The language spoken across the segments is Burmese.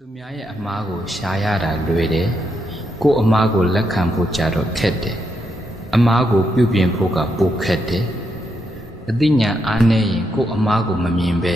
သူများရဲ့အမားကိုရှားရတာလွယ်တယ်ကို့အမားကိုလက်ခံဖို့ကြတော့ခက်တယ်အမားကိုပြုပြင်ဖို့ကပိုခက်တယ်အသိဉာဏ်အားနည်းရင်ကို့အမားကိုမမြင်ပဲ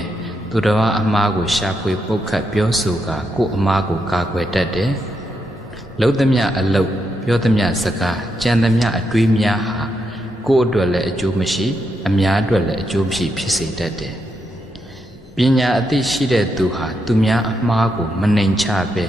သူတော်ဘာအမားကိုရှာဖွေပုတ်ခတ်ပြောဆိုကကို့အမားကိုကာကွယ်တတ်တယ်လုံးသမျှအလုတ်ပြောသမျှစကားကြံသမျှအတွေးများဟာကို့အတွက်လည်းအကျိုးမရှိ အများအတွက်လည်းအကျိုးမရှိဖြစ်စေတတ်တယ်ပ ညာအသိရှိတဲ့သူဟာသူများအမှားကိုမနှိမ်ချပဲ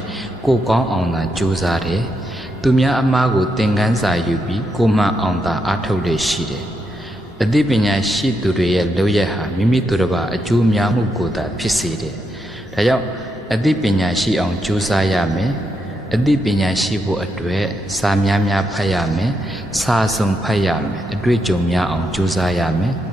ကိုယ်ကောင်းအောင်သာကြိုးစားတယ်။သူများအမှားကိုသင်ခန်းစာယူပြီးကိုယ်မှန်အောင်သာအားထုတ်လေရှိတယ်။အသိပညာရှိသူတွေရဲ့လုပ်ရက်ဟာမိမိတို့တစ်ပါအကျိုးများမှုကိုသာဖြစ်စေတယ်။ဒါကြောင့်အသိပညာရှိအောင်ကြိုးစားရမယ်။အသိပညာရှိဖို့အတွက်စာများများဖတ်ရမယ်။စာစုံဖတ်ရမယ်။အတွေ့အကြုံများအောင်ကြိုးစားရမယ်။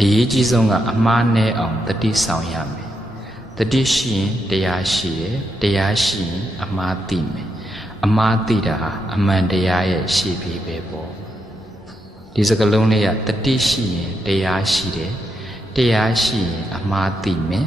အရေးကြီးဆုံးကအမှားနဲ့အောင်တတိဆောင်ရမယ်တတိရှိရင်တရားရှိရယ်တရားရှိရင်အမှားသိမယ်အမှားသိတာဟာအမှန်တရားရဲ့ရှေ့ပြေးပဲပေါ့ဒီစကလုံးလေးကတတိရှိရင်တရားရှိတယ်တရားရှိရင်အမှားသိမယ်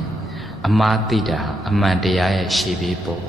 အမှားသိတာဟာအမှန်တရားရဲ့ရှေ့ပြေးပေါ့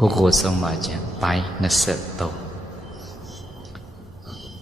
ကိုကိုဆုံးမခြင်းဘိုင်း23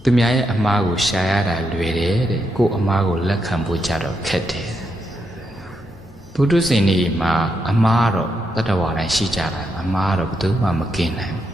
သူများရဲ့အမားကိုရှာရတာလွယ်တယ်တဲ့ကို့အမားကိုလက်ခံဖို့ကြတော့ခက်တယ်ဘုဒ္ဓဆင်ကြီးမှာအမားတော့တတ္တဝါတိုင်းရှိကြတာအမားတော့ဘယ်သူမှမကင်းနိုင်ဘူး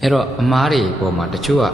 အဲ့တော့အမားတွေပေါ်မှာတချို့က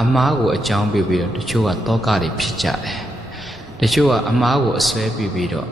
အမားကိုအကြောင်းပြပြီးတော့တချို့ကတောကတွေဖြစ်ကြတယ်တချို့ကအမားကိုအစွဲပြပြီးတော့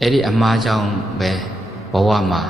အဲ့ဒီအမားကြောင့်ပဲဘဝမှာ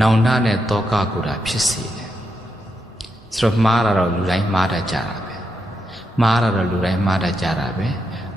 နောင်တနဲ့တောကကိုတာဖြစ်စေတယ် ဆိုတော့မှားတာတော့လူတိုင်းမှားတတ်ကြတာပဲမှားတာတော့လူတိုင်းမှားတတ်ကြတာပဲ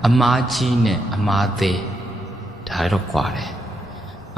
အမားကြီးနဲ့အမားသေးဒါတော့ကွာတယ်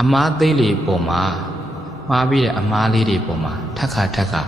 အမားသေးလေးပုံမှာမှားပြီးတဲ့အမားလေးတွေပုံမှာထက်ခါထက်ခါ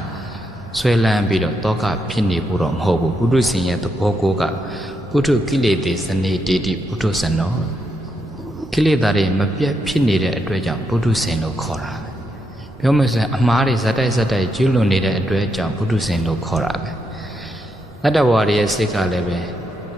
ဆွဲလန်းပြီးတော့တောကဖြစ်နေဖို့တော့မဟုတ်ဘူးပုထုဇဉ်ရဲ့သဘောကိုကပုထုကိလေသေစနေတေတိပုထုဇဉ်တော်ကိလေသာတွေမပြတ်ဖြစ်နေတဲ့အတွက်ကြောင့်ပုထုဇဉ်လို့ခေါ်တာ ပဲပြောမယ်ဆိုရင်အမားတွေဇက်တိုက်ဇက်တိုက်ကျူးလွန်နေတဲ့အတွက်ကြောင့်ဘုဒ္ဓဆင်လို့ခေါ်တာပဲတတ္တဝါတွေရဲ့စိတ်ကလည်းပဲ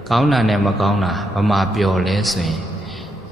ကောင်းတာနဲ့မကောင်းတာဘာမှပျော်လဲဆိုရင်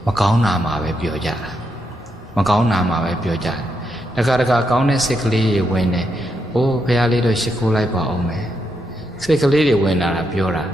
မကောင်းတာမှာပဲပျော်ကြတာမကောင်းတာမှာပဲပျော်ကြတယ်တခါတခါကောင်းတဲ့စိတ်ကလေးတွေဝင်တယ်အိုးဖះလေးတော့ရှိခိုးလိုက်ပါအောင်မယ်စိတ်ကလေးတွေဝင်လာတာပြောတာ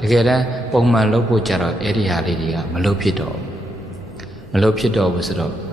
တကယ်တမ်းပုံမှန်လုပ်ဖို့ကြတော့အဲ့ဒီဟာလေးတွေကမလုပ်ဖြစ်တော့ဘူးမလုပ်ဖြစ်တော့ဘူးဆိုတော့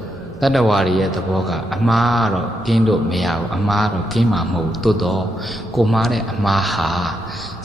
တတ္တဝါတွေရဲ့သဘောကအမှားတော့ကင်းလို့မရဘူးအမှားတော့ကင်းမှာမဟုတ်ဘူးသို့တော့ကိုမှားတဲ့အမှားဟာ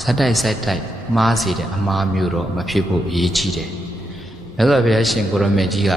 ဇက်တိုက်ဇက်တိုက်မှားစေတဲ့အမှားမျိုးတော့မဖြစ်ဖို့အရေးကြီးတယ်။မြတ်စွာဘုရားရှင်ကိုရမေကြီးက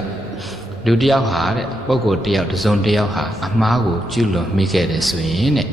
လူတစ်ယောက်ဟာတဲ့ပုဂ္ဂိုလ်တစ်ယောက်တစ်စုံတစ်ယောက်ဟာအမှားကိုကျူးလွန်မိခဲ့တယ်ဆိုရင်တဲ့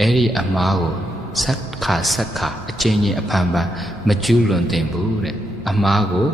အဲ့ဒီအမှားကိုဆက်ခါဆက်ခါအချင်းချင်းအဖန်ဖန်မကျူးလွန်သင့်ဘူးတဲ့အမှားကို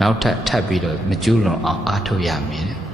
နောက်ထပ်ထပ်ပြီးတော့မကျူးလွန်အောင်အားထုတ်ရမယ်တဲ့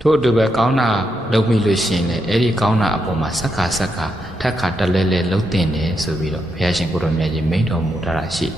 ထို့အတူပဲကောင်းတာလုပ်မိလို့ရှိရင်လည်းအဲ့ဒီကောင်းတာအပေါ်မှာစက္ခါစက္ခါထက်ခါတလဲလဲလှုပ်တင်တယ်ဆိုပြီးတော့ဘုရားရှင်ကိုရောမြတ်ကြီးမိန့်တော်မူထားတာရှိတယ်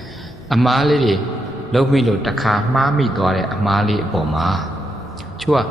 ။အမားလေးတွေလှုပ်မိလို့တစ်ခါမှားမိသွားတဲ့အမားလေးအပေါ်မှာချို့က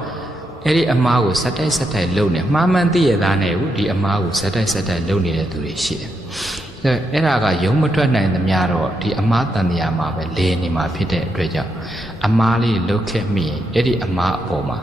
အဲ့ဒီအမားကိုစက်တိုက်စက်တိုက်လှုပ်နေမှားမှန်သိရသားနဲ့ဘူးဒီအမားကိုစက်တိုက်စက်တိုက်လှုပ်နေတဲ့သူတွေရှိတယ်။အဲအဲ့ဒါကယုံမထွက်နိုင်သမျှတော့ဒီအမားတန်တရားမှာပဲလဲနေမှာဖြစ်တဲ့အတွက်ကြောင့်အမားလေးလှုပ်ခဲ့မိရင်အဲ့ဒီအမားအပေါ်မှာ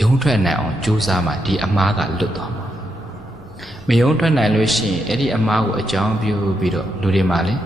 ယုံထွက်နိုင်အောင်ကြိုးစားမှဒီအမားကလွတ်သွားမှာမယုံထွက်နိုင်လို့ရှိရင်အဲ့ဒီအမားကိုအကြောင်းပြုပြီးတော့လူတွေမှာလေဩ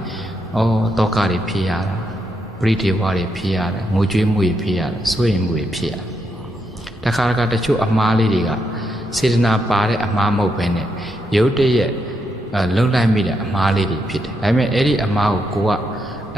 တောကတွေဖြစ်ရတာပရိဒေဝတွေဖြစ်ရတယ်ငိုကြွေးမှုတွေဖြစ်ရတယ်စိုးရိမ်မှုတွေဖြစ်ရတယ်တခါတခါတချို့အမားလေးတွေကစေတနာပါတဲ့အမားမဟုတ်ဘဲနဲ့ရုတ်တရက်အဲလုံလိုက်မိတဲ့အမားလေးတွေဖြစ်တယ်ဒါပေမဲ့အဲ့ဒီအမားကိုကိုက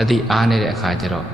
အတိအားနေတဲ့အခါကျတော့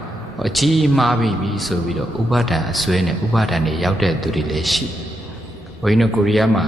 အကြီးမားပြီပြီဆိုပြီးတော့ဥပါဒံအစွဲနဲ့ဥပါဒံတွေရောက်တဲ့သူတွေလည်းရှိဘုန်းကြီးတို့ကိုရီးယားမှာ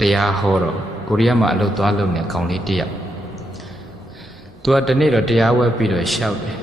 တရားဟောတော့ကိုရီးယားမှာအလုပ်သွားလုပ်နေကောင်လေးတစ်ယောက်သူကတနေ့တော့တရားဝဲပြီးတော့ရှောက်တယ်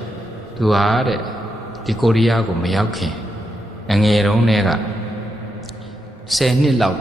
သူဟာတဲ့ဒီကိုရီးယားကိုမရောက်ခင်အငယ်တုန်းတည်းက10နှစ်လောက်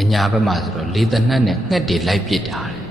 အညာဘက်မှာဆိုတော့လေတနတ်နဲ့ငှက်တွေလိုက်ပစ်တာတဲ့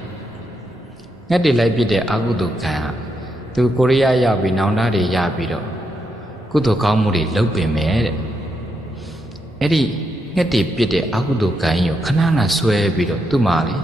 ငှက်တွေလိုက်ပစ်တဲ့အာဟုတုကံက သူကိုရီးယားရောက်ပြီးနောင်တတွေရပြီးတော့ကုသိုလ်ကောင်းမှုတွေလုပ်ပင်မယ်တဲ့အဲ့ဒီငှက်တွေပြစ်တဲ့အကုသိုလ်ကံကြီးကိုခဏခဏဆွဲပြီးတော့သူ့မှာလေ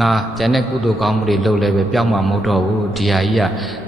ငါကျန်တဲ့ကုသိုလ်ကောင်းမှုတွေလုပ်လဲပဲပျောက်မှာမဟုတ်တော့ဘူးဒီဟာကြီးက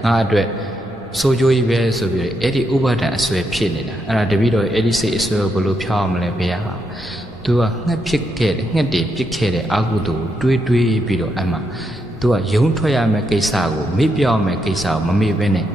ငါအတွက်ဆိုကြိုးကြီးပဲဆိုပြီးတော့အဲ့ဒီဥပါဒံအစွဲဖြစ်နေတာအဲ့ဒါတပည့်တော်အဲ့ဒီစိတ်အစွဲကိုဘယ်လိုဖြောင်းအောင်မလဲဘုရားကသူကငှက်ဖြစ်ခဲ့တယ်ငှက်တွေပြစ်ခဲ့တဲ့အာဟုတုကိုတွေးတွေးပြီးတော့အဲ့မှာ သူကယုံထွက်ရမယ့်ကိစ္စကိုမေ့ပြောင်းမယ့်ကိစ္စကိုမမေ့ဘဲနဲ့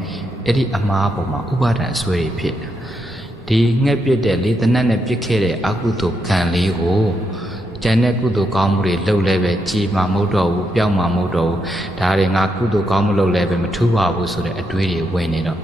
အဲ့ဒီအမားပေါ်မှာဥပါဒံအစွဲတွေဖြစ်တယ်ဒီငှက်ပြစ်တဲ့လေတနတ်နဲ့ပြစ်ခဲ့တဲ့အာဟုတုကံလေးကိုကျန်တဲ့ကုသိုလ်ကောင်းမှုတွေလှုပ်လဲပဲကြည်မှာမဟုတ်တော့ဘူးပြောင်းမှာမဟုတ်တော့ဘူးဒါတွေငါကုသိုလ်ကောင်းမှုလှုပ်လဲပဲမထူးပါဘူးဆိုတဲ့အတွေးတွေဝင်နေတော့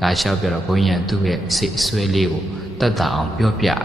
ဒါလျှောက်ပြတော့ဘုန်းကြီးကသူ့ရဲ့စိတ်အစွဲလေးကိုတတ်တာအောင်ပြောပြတယ်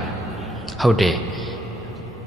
ဟုတ်တယ်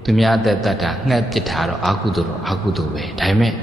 သူများအသက်တတ်တာငှက်ပစ်ထားတော့အာကုသိုလ်တော့အာကုသိုလ်ပဲဒါပေမဲ့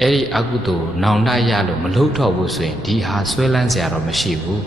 အဲ့ဒီအာကုသိုလ်နောင်တရလို့မလုပ်တော့ဘူးဆိုရင်ဒီဟာဆွဲလန်းစရာတော့မရှိဘူး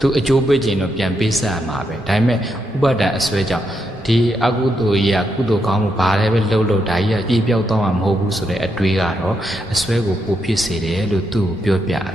သူအကျိုးပေးခြင်းတော့ပြန်ပေးဆက်မှာပဲဒါပေမဲ့ဥပဒံအစွဲကြောင့်ဒီအကုသိုလ်ကြီးကကုသိုလ်ကောင်းမှုဘာလဲပဲလှုပ်လို့ဒါကြီးကပြေပြောက်တော့မှာမဟုတ်ဘူးဆိုတဲ့အတွေးကတော့အစွဲကိုပိုဖြစ်စေတယ်လို့သူ့ကိုပြောပြတယ်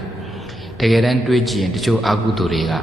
တကယ်တမ်းတွေးကြည့်ရင်တချို့အကုသိုလ်တွေက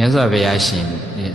မြတ်စွာဘုရားရှင်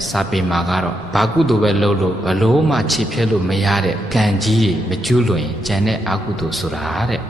စာပေမှာကတော့ဘာကုသိုလ်ပဲလှုပ်လို့ဘလို့မှခြေဖြဲလို့မရတဲ့ကံကြီးတွေမကျွလွန်ရင်ကျန်တဲ့အကုသိုလ်ဆိုတာတဲ့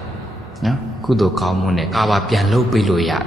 နော်ကုသိုလ်ကောင်းမှုနဲ့ကာဘာပြန်လှုပ်ပေးလို့ရတယ်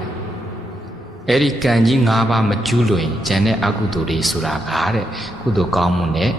အဲ့ဒီကံကြီး၅ပါးမကျူးလွင်ကျန်တဲ့အကုသိုလ်တွေဆိုတာကားတဲ့ကုသိုလ်ကောင်းမှုနဲ့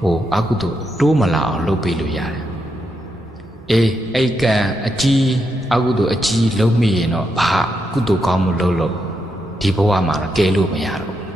ဟိုအကုသိုလ်တိုးမလာအောင်လုပ်ပေးလို့ရတယ်အေးအဲ့ကံအကြီးအကုသိုလ်အကြီးလုံးမိရင်တော့ဘာကုသိုလ်ကောင်းမှုလုပ်လို့ ဒီဘဝမှာတော့ကဲလို့မရတော့ဘူး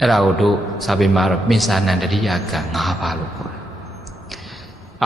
အဲ့ဒါကိုတို့စာပေမှာတော့ပင်စာနန္တရိယကံ၅ပါးလို့ခေါ်တယ်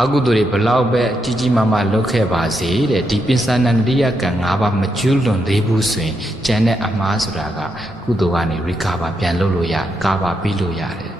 အကုသိုလ်တွေဘလောက်ပဲကြီးကြီးမားမားလုပ်ခဲ့ပါစေတဲ့ဒီပင်စနန္ဒိယကံ၅ပါးမကျွလွန်သေးဘူးဆိုရင်ကျန်တဲ့အမှားဆိုတာကကုသိုလ်ကနေ recover ပြန်လုပ်လို့ရကာပါပြီးလို့ရတယ်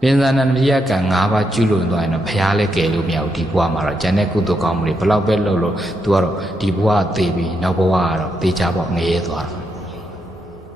ပင်စနန္ဒိယကံ၅ပါးကျွလွန်သွားရင်တော့ဘုရားလည်းကယ်လို့မရဘူးဒီဘဝမှာတော့ကျန်တဲ့ကုသိုလ်ကောင်းမှုတွေဘလောက်ပဲလုပ်လို့သူကတော့ဒီဘဝသေပြီးနောက်ဘဝကတော့သေချပေါ့ငရဲသွားတော့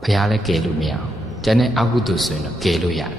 ဘုရားလည်းကယ်လို့မရဘူးကျန်တဲ့အကုသိုလ်ဆိုရင်တော့ကယ်လို့ရတယ်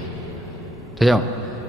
ဒါကြောင့်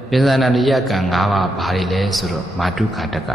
ပင်စနာနိယကံ၅ပါးဘာတွေလဲဆိုတော့မာတုခါတက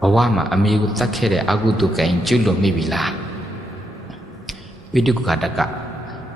ဘဝမှာအမေကိုတတ်ခဲ့တဲ့အကုသိုလ်ကံကျွလွန်မိပြီလားပိတုခါတက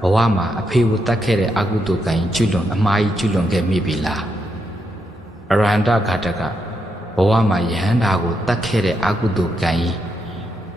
ဘဝမှာအဖေကိုတတ်ခဲ့တဲ့အကုသိုလ်ကံကျွလွန်အမားကြီးကျွလွန်ခဲ့မိပြီလားအရဟန္တခါတကဘဝမှာယဟန္တာကိုတတ်ခဲ့တဲ့အကုသိုလ်ကံကြီး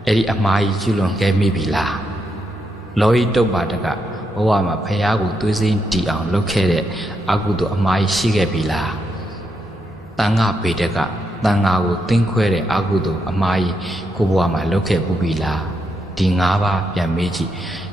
အဲ့ဒီအမားကြီးကျွလွန်ခဲ့မိပြီလား လောဟိတုပ္ပါတကဘဝမှာဖះကိုသွေးစိမ့်တီအောင်လုပ်ခဲ့တဲ့အကုသိုလ်အမှားရှိခဲ့ပြီလားတန်ဃပေတကတန်ဃာကိုတင်းခွဲတဲ့အကုသိုလ်အမှားကိုဘဝမှာလုပ်ခဲ့ပူပြီလားဒီ၅ပါးပြန်မေးကြည့်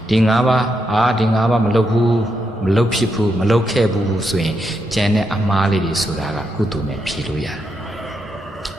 ဒီ၅ပါးအာဒီ၅ပါးမလုပ်ဘူးမလုပ်ဖြစ်ဘူးမလုပ်ခဲ့ဘူးဆိုရင်ကျန်တဲ့အမှားလေးတွေဆိုတာကကုသိုလ်နဲ့ဖြေလို့ရတယ်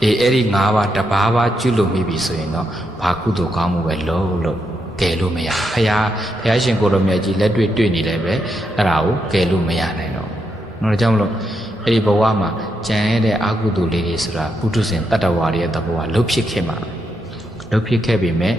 အေးအဲ့ဒီ၅ပါးတပါးပါးကျွလို့မိပြီဆိုရင်တော့ဘာကုသိုလ်ကောင်းမှုပဲလုပ်လို့ ကယ်လို့မရဖះဖះရှင်ကိုရမြတ်ကြီးလက်တွေ့တွေ့နေတယ်ပဲအဲ့ဒါကိုကယ်လို့မရနိုင်တော့နော်ဒါကြောင့်မလို့အဲ့ဒီဘဝမှာကြံရတဲ့အာဟုတုလေးတွေဆိုတာပုထုဇဉ်တတ္တဝါတွေရဲ့တဘဝလှုပ်ဖြစ်ခဲ့မှာလှုပ်ဖြစ်ခဲ့ပြီမဲ့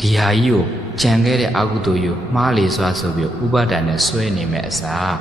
ဒီဟာကြီးကိုကြံခဲ့တဲ့အာဟုတုယူမှားလေစွာဆိုပြီးဥပါဒဏ်နဲ့ဆွဲနေမဲ့အစား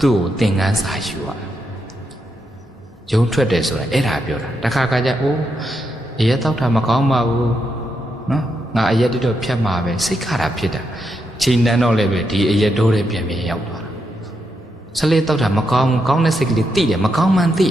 သူ့ကိုသင်္ကန်းစာယူရယုံထွက်တယ်ဆိုတာအဲ့ဒါပြောတာတခါခါကျအိုးရဲတောက်တာမကောင်းပါဘူးနော် ငါအရက်တော့ဖြတ်မှာပဲစိတ်ခါတာဖြစ်တာချိန်တန်းတော့လည်းပဲဒီအရက်တိုးတဲ့ပြန်ပြန်ရောက်သွားတာဆလေးတောက်တာမကောင်းဘူးကောင်းတဲ့စိတ်ကလေးတိတယ်မကောင်းမှန်တိ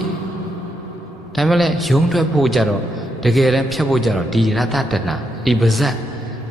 ဒါပေမဲ့လည်းယုံထွက်ဖို့ကြတော့တကယ်တမ်းဖြတ်ဖို့ကြတော့ဒီရတတနာဒီပါဇက်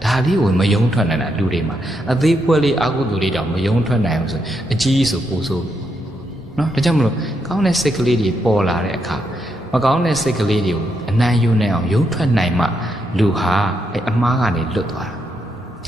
ဒါလေးကိုမယုံထွက်နိုင်တာလူတွေမှာအသေးဖွဲလေးအာဟုသူလေးတောင်မယုံထွက်နိုင်အောင်ဆိုအကြီးဆိုပူဆိုနော်ဒါကြောင့်မလို့ကောင်းတဲ့စိတ်ကလေးတွေပေါ်လာတဲ့အခါမကောင်းတဲ့စိတ်ကလေးတွေကိုအနံ့ယူနိုင်အောင်ယုံထွက်နိုင်မှ လူဟာအဲအမားကနေလွတ်သွားတာ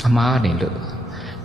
အမားကနေလွတ်သွား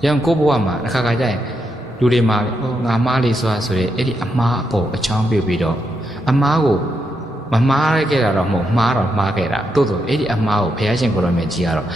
ရန်ကိုဘဝမှာတစ်ခါခါကျရင်လူတွေမှာဟောငါမားလေးဆိုတာဆိုရဲအဲ့ဒီအမားအပေါ်အချောင်းပြပြီးတော့အမားကိုမမားရခဲ့တာတော့မဟုတ်မှားတော့မှားခဲ့တာတိုးတော့အဲ့ဒီအမားကိုဘုရားရှင်ကိုရောမြတ်ကြီးကတော့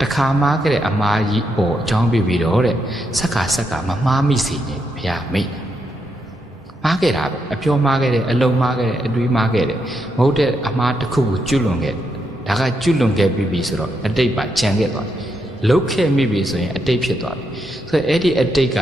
တခါမှားခဲ့တဲ့အမားကြီးပေါ်အချောင်းပြပြီးတော့တဲ့ဆက်ကဆက်ကမမှားမိစေနဲ့ဘုရားမိတ်မှားခဲ့တာပဲအပြောမှားခဲ့တယ်အလုံးမှားခဲ့တယ်အတွေးမှားခဲ့တယ်မဟုတ်တဲ့အမှားတစ်ခုကိုကျွလွန်ခဲ့တယ် ဒါကကျွလွန်ခဲ့ပြီးပြီဆိုတော့အတိတ်ပါကြံခဲ့သွားတယ်လုတ်ခဲ့မိပြီဆိုရင်အတိတ်ဖြစ်သွားပြီဆိုတော့အဲ့ဒီအတိတ်က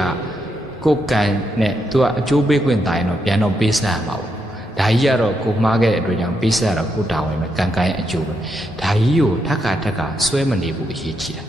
ကိုယ်ကံနဲ့သူကအကျိုးပေးခွင့်တိုင်တော့ပြန်တော့ပေးဆက်ရမှာပေါ့ဒါကြီးကတော့ကိုမှားခဲ့တဲ့အတွက်ကြောင့်ပေးဆက်ရတော့ကိုတာဝန်ပဲကံကံရဲ့အကျိုးပဲဒါကြီးကိုထက်ခါထက်ခါဆွဲမနေဘူးအရေးကြီးတာ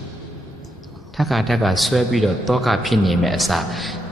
ထက်ခါထက်ခါဆွဲပြီးတော့တောကဖြစ်နေမဲ့အစား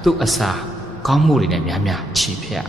သူ့အစားကောင်းမှုတွေနဲ့များများချီဖြတ်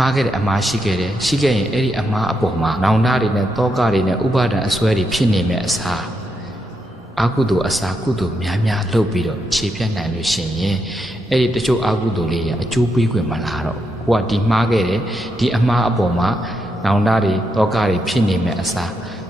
မှားခဲ့တဲ့အမှားရှိခဲ့တယ်ရှိခဲ့ရင်အဲ့ဒီအမှားအပေါ်မှာနောင်တတွေနဲ့တောကတွေနဲ့ဥပါဒံအစွဲတွေဖြစ်နေမဲ့အစားအာကုသိုလ်အစာကုသိုလ်များများလုပ်ပြီးတော့ခြေဖြတ်နိုင်လို့ရှိရင်အဲ့ဒီတချို့အာကုသိုလ်လေးရအကျိုးပေးခွင့်မလာတော့ကိုကဒီမှားခဲ့တယ်ဒီအမှားအပေါ်မှာနောင်တတွေတောကတွေဖြစ်နေမဲ့အစာ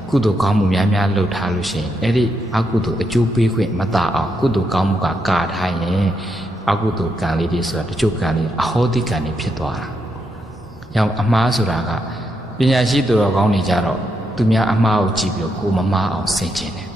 ကုသိုလ်ကောင်းမှုများများလုပ်ထားလို့ရှိရင်အဲ့ဒီအာကုသိုလ်အကျိုးပေးခွင့်မတာအောင်ကုသိုလ်ကောင်းမှုကကာထားရင်အာကုသိုလ်ကံလေးတွေဆိုတာတချို့ကံလေးအဟောတိကံတွေဖြစ်သွားတာ။ ရောင်အမှားဆိုတာကပညာရှိသူတော်ကောင်းတွေကြတော့သူများအမှားကိုကြည့်ပြီးတော့ကိုမမားအောင်ဆင်ခြင်တယ်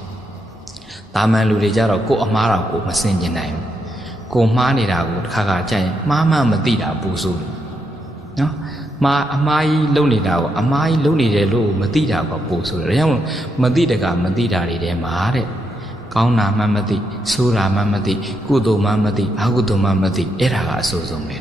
။တာမန်လူတွေကြတော့ကိုအမှားတာကိုမဆင်ခြင်နိုင်ဘူး။ကိုမှားနေတာကိုတစ်ခါခါကြရင်မှားမှမသိတာပူဆိုးတယ်။နော်။မှားအမှားကြီးလုံနေတာကိုအမှားကြီးလုံနေတယ်လို့မသိတာကပူဆိုးတယ်။ဒါကြောင့်မသိတကမသိတာတွေထဲမှာတဲ့။ကောင်းတာမှမသိဆိုးတာမှမသိကုသိုလ်မှမသိအကုသိုလ်မှမသိအဲ့ဒါကအဆိုးဆုံးပဲ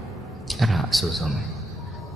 ။အဲ့ဒါအဆိုးဆုံးပဲ။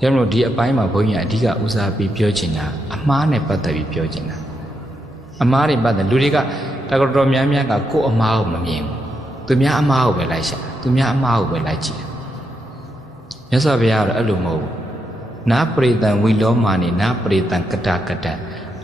ဒါကြောင့်မို့ဒီအပိုင်းမှာဘုန်းကြီးကအဓိကဦးစားပေးပြောချင်တာအမှားနဲ့ပတ်သက်ပြီးပြောချင်တာအမှားတွေပတ်သက်လူတွေကတကတော်များများကကိုယ့်အမှားကိုမမြင်ဘူးသူများအမှားကိုပဲလိုက်ရှာသူများအမှားကိုပဲလိုက်ကြည့်မြတ်စွာဘုရားကတော့အဲ့လိုမဟုတ်ဘူးနာပရိတံဝီလောမာနေနာပရိတံကတကတ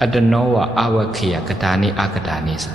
အတနောဝအဝခေယကတာနေအကတာနေစာ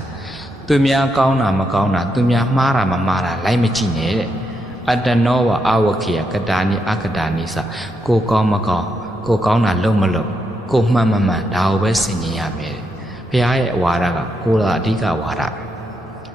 သူများကောင်းတာမကောင်းတာသူများမှားတာမမှားတာလိုက်မကြည့်နဲ့တဲ့ အတနောဝအဝခေယကတာနိအကတာနိစကိုကောင်းမကောင်းကိုကောင်းတာလုံးမလုံးကိုမှန်မမှန်ဒါကိုပဲဆင်ញင်ရမယ်ဘုရားရဲ့အဝါဒကကိုလာအဓိကဝါဒ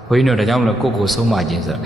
ဘုန်းကြီးတို့ဒါကြောင့်မလို့ကိုကိုဆုံးမခြင်းဆို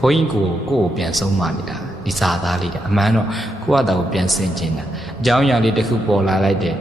ဘုန်းကြီးကိုကိုကိုပြန်ဆုံးမနေတာဒီစာသားလေးတဲ့အမှန်တော့ကိုကတောင်ပြန်ဆင်ခြင်းတာအကြောင်းအရာလေးတစ်ခုပေါ်လာလိုက်တယ်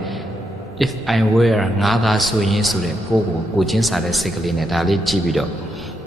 if i were ငါသာဆိုရင်ဆိုတဲ့ကိုကိုကိုချင်းစာတဲ့စိတ်ကလေးနဲ့ဒါလေးကြည့်ပြီးတော့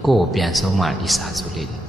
ကိုကိုပြန်ဆုံးမဒီစာစုလေး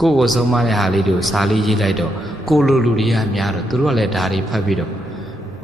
ကိုကိုဆုံးမတဲ့ဟာလေးတွေကိုစာလေးရေးလိုက်တော့ကိုလိုလူတွေကများတော့သူတို့ကလည်းဒါတွေဖတ်ပြီးတော့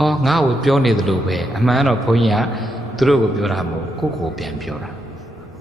အော်ငါ့ကိုပြောနေသလိုပဲအမှန်တော့ဘုန်းကြီးကသူတို့ကိုပြောတာမဟုတ်ကိုကိုပြန်ပြောတာ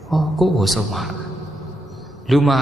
ဟောကိုကိုဆုံးမလူမှာ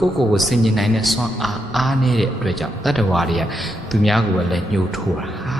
ကိုကိုကိုစင်ကျင်နိုင်တဲ့စွမ်းအားအားနေတဲ့အတွက်ကြောင့်တတ္တဝါတွေကသူများကိုလည်းညှို့ထိုးတာဟာ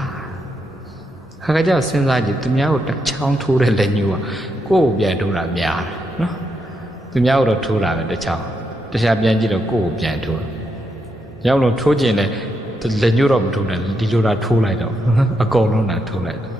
ခါခါကျစဉ်းစားကြည့်သူများကိုတစ်ချောင်းထိုးတဲ့လက်ညှိုးကကိုကိုပြန်ထိုးတာများတယ်နော်သူများကိုတော့ထိုးတာပဲတစ်ချောင်း တခြားပြန်ကြည့်တော့ကိုယ့်ကိုပြန်ထိုးရောက်လို့ထိုးကျင်လဲလက်ညှိုးတော့မထိုးနဲ့ဒီလိုတာထိုးလိုက်တော့အကုန်လုံးတာထိုးလိုက်တော့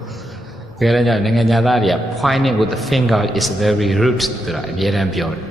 ကြရကြနိုင်ငံသားတွေက pointing with the finger is very rude ဆိုတာအမြဲတမ်းပြောတယ်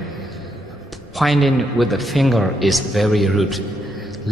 pointing with the finger is very rude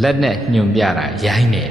လက်နဲ့ညွန်ပြတာရိုင်းတယ်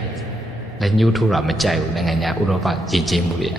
လက်ညှိုးထိုးတာမကြိုက်ဘူးနိုင်ငံညာဥရောပရည်ကျင်းမှုတွေ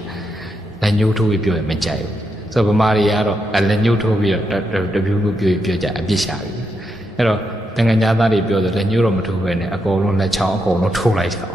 လက်ညှိုးထိုးပြီးပြောရင်မကြိုက်ဘူးဆိုတော့ဗမာတွေကတော့လက်ညှိုးထိုးပြီးတော့တပြူးမျိုးပြောပြောကြအပြစ်ရှာပြီ အဲ့တော့တန်ငညာသားတွေပြောတယ်လက်ညှိုးတော့မထိုးပဲနဲ့အကုန်လုံးလက်ချောင်းအကုန်လုံးထိုးလိုက်တာ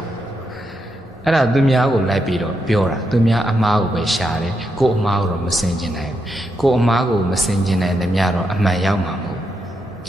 အဲ့ဒါသူများကိုလိုက်ပြီးတော့ပြောတာသူများအမားကိုပဲရှာတယ်ကို့အမားကိုတော့မစင်ကျင်နိုင်ဘူးကို့အမားကိုမစင်ကျင်နိုင်တဲ့များတော့အမှန်ရောက်မှာမဟုတ်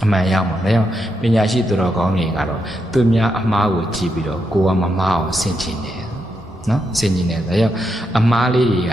အမှန်ရောက်မှာဒါကြောင့်ပညာရှိသူတော်ကောင်းတွေကတော့သူများအမားကိုကြည့်ပြီးတော့ကိုကမမားအောင်စင်ကျင်တယ်နော်စင်ကျင်တယ်ဒါကြောင့်အမားလေးတွေက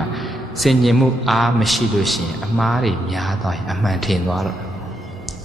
စင်ကျင်မှုအားမရှိလို့ရှိရင်အမားတွေများသွားရင်အမှန်ထင်သွားတော့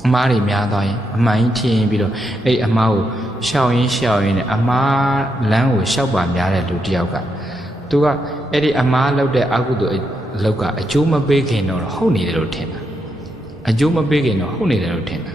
အမားတွေများသွားရင်အမှန်ကြီးထင်ပြီးတော့အဲ့အမားကိုရှောင်ရင်းရှောင်ရင်းနဲ့အမားလမ်းကိုရှောက်ပါများတဲ့လူတယောက်ကသူကအဲ့ဒီအမားလောက်တဲ့အကုသိုလ်အလုပ်ကအကျိုးမပေးခင်တော့ဟုတ်နေတယ်လို့ထင်တာအကျိုးမပေးခင်တော့ဟုတ်နေတယ်လို့ထင်တာ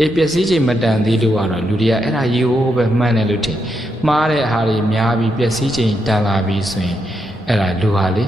အေးပျက်စီးချိန်မတန်သေးလို့ကတော့လူတွေကအဲ့ဒါရေဟိုးပဲမှန်းတယ်လို့ထင်မှားတဲ့ဟာတွေများပြီးပျက်စီးချိန်တန်လာပြီးဆိုရင်အဲ့ဒါလူဟာလေ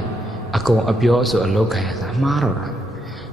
အကုန်အပြောအဆိုအလုပ်ခံရတာမှားတော့တာ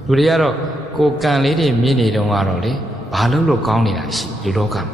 လူတွေကတော့ ကိုကံလေးတွေမြင်နေတော့ကတော့လေဘာလို့လို့ကောင်းနေတာရှိလူလောကမှာ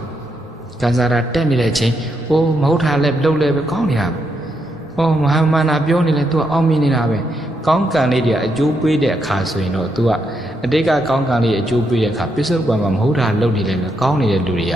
ကံစားတာတက်နေတဲ့အချိန်အိုးမဟုတ်တာလည်းလှုပ်လဲပဲကောင်းနေတာပဲ။အော်မဟာမန္နာပြောနေလဲ तू အောင်မြင်နေတာပဲ။ကောင်းကံလေးတွေအကျိုးပေးတဲ့အခါဆိုရင်တော့ तू ကအတိတ်ကကောင်းကံလေးအကျိုးပေးတဲ့အခါပစ္စုပန်မှာမဟုတ်တာလှုပ်နေတယ်လေကောင်းနေတဲ့လူတွေက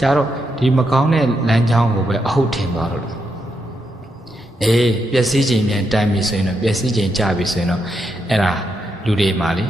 ကြာတော့ဒီမကောင်းတဲ့လမ်းကြောင်းကိုပဲအဟုတ်ထင်သွားတော့တယ်။အေးပျက်စီးခြင်းမြန်တိုင်ပြီဆိုရင်တော့ပျက်စီးခြင်းကြပြီဆိုရင်တော့အဲ့ဒါလူတွေမှာလေ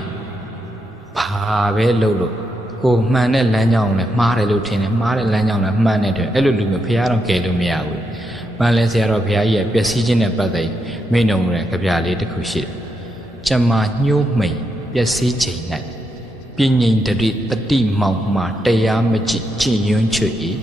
ဘာပဲလုပ်လို့ကိုမှန်တဲ့လမ်းကြောင်းနဲ့မှားတယ်လို့ထင်တယ်မှားတဲ့လမ်းကြောင်းနဲ့မှန်တဲ့အတွက်အဲ့လိုလူမျိုးဖះတော့ကယ်လို့မရဘူး။မှန်လဲဆရာတော်ဖះကြီးရဲ့ပျက်စီးခြင်းနဲ့ပတ်သက်မိန့်တော်မူတဲ့ကြပြလေးတစ်ခုရှိတယ်။ကျမညှိုးမိန်ပျက်စီးခြင်း၌ပြဉ္ဉ္တရိတတိမောင်မှတရားမကြည့်ကျင့်ယွန်းချွတ်၏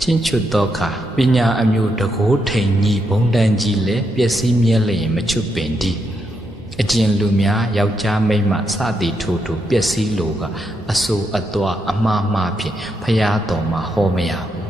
ချင်းချွတ်သောခါပညာအမျိုးတကိုးထိန်ညီဘုံတန်ကြီးလည်းပျက်စီးမြဲလျင်မချွတ်ပင်သည် အကျင်လူများယောက်ျားမိန်းမစသည်ထို့ထို့ပျက်စီးလိုကအဆူအသွာအမှားမှားဖြင့်ဖရာတော်မှာဟောမရဘူး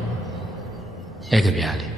အဲ့ကြဗျာလေ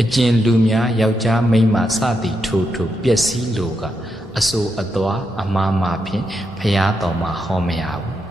အကျင်လူများယောက်ျားမိန်းမစသည်ထို့ထို့ပျက်စီးလိုကအအဆိုအသွားအမှားမှဖြင့်ဖရာတော်မှာဟောမရဘူး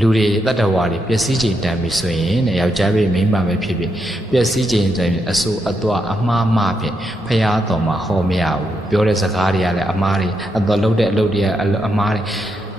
လူတွေတတ္တဝါတွေပျက်စီးချိန်တန်ပြီဆိုရင်တဲ့ယောက်ျားပဲမိန်းမပဲဖြစ်ဖြစ်ပျက်စီးချိန်တန်ပြီအဆိုအသွားအမှားမှဖြင့်ဖရာတော်မှာဟောမရဘူးပြောတဲ့စကားတွေကလည်းအမှားတွေအတော်လုံးတဲ့အလုပ်တွေကအမှားတွေ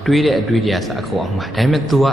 တွေးတဲ့အတွေးတွေကစအကုန်အမှားဒါပေမဲ့ तू က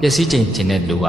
ပျက်စီးချိန်ကျင်တဲ့လူက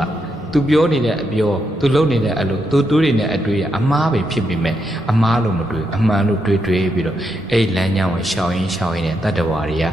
သူပြောနေတဲ့အပြောသူလုပ်နေတဲ့အလုပ်သူတွေးနေတဲ့အတွေးအမားပဲဖြစ်ပေမဲ့အမားလို့မတွေးအမှန်လို့တွေးတွေးပြီးတော့အဲ့လမ်းကြောင်းကိုရှောင်ရင်းရှောင်ရင်းနဲ့တတ္တဝါတွေက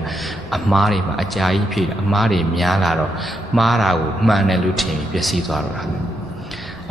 အမားတွေမှာအကြာကြီးဖြစ်တယ်အမားတွေများလာတော့မှားတာကိုမှန်တယ်လို့ထင်ပြီးပျက်စီးသွားတော့တာ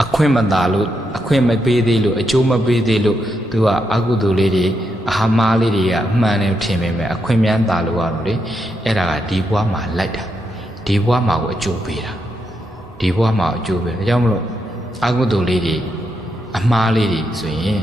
အခွင့်မသာလို့အခွင့်မပေးသေးလို့အကျိုးမပေးသေးလို့သူကအကုသိုလ်လေးတွေအဟာမားလေးတွေကအမှန်တယ်ထင်ပေမဲ့အခွင့်များသာလို့ရတော့လေအဲ့ဒါကဒီဘဝမှာလိုက်တာဒီဘဝမှာကိုအကျိုးပေးတာ ဒီဘဝမှာအကျိုးပဲဒါကြောင့်မလို့အကုသိုလ်လေးတွေအမှားလေးတွေဆိုရင်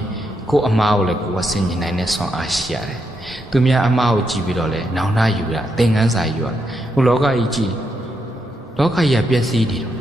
ကိုယ်အမှားကိုလည်းကိုယ်ကဆင်ញင်နိုင်တဲ့ဆွမ်းအားရှိရတယ်။သူများအမှားကိုကြည့်ပြီးတော့လဲနောင်တယူတာသင်ခန်းစာယူရတယ်။ဟိုလောကကြီးကြည့်လောကကြီးကပျက်စီးနေတော့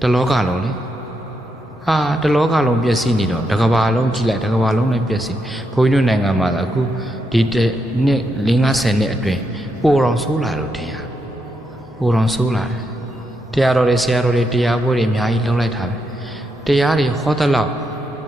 တလောကလုံးလေဟာတလောကလုံးပျက်စီးနေတော့တကဘာလုံးကြည့်လိုက်တကဘာလုံးလည်းပျက်စီးဘုန်းကြီးတို့နိုင်ငံမှာအခုဒီတစ်နှစ်50နှစ်အတွင်းပိုတော်ဆိုးလာလို့ထင်ရပိုတော်ဆိုးလာတယ် တရားတော်တွေဆရာတော်တွေတရားပွဲတွေအများကြီးလုံးလိုက်တာပဲတရားတွေဟောတဲ့လောက်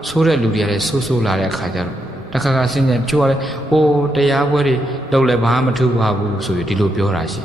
ဆိုးတဲ့လူတွေကလည်းဆိုးဆိုးလာတဲ့အခါကျတော့တခါခါစဉ်းစားကြိုးရတယ်ဟိုးတရားပွဲတွေလုံးလဲဘာမှမထူပါဘူးဆိုပြီးဒီလိုပြောတာရှိ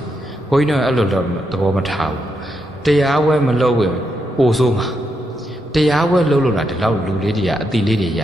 ဘုန်းကြီးတို့အဲ့လိုတော့သဘောမထားဘူးတရားပွဲမလုပ်ဝင်ပိုဆိုးမှာတရားပွဲလုပ်လို့တာဒီလောက်လူလေးတွေကအတိလေးတွေရ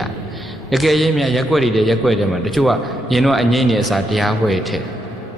တကယ်ရင်မြရက်ွက်တွေတဲ့ရက်ွက်တွေမှာတချို့ကရင်တော့အငိမ့်နေအစားတရားပွဲထည့်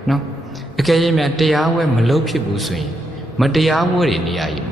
နော်တကယ်ရင်မြတရားပွဲမလုပ်ဖြစ်ဘူးဆိုရင် မတရားပွဲတွေနေရရင်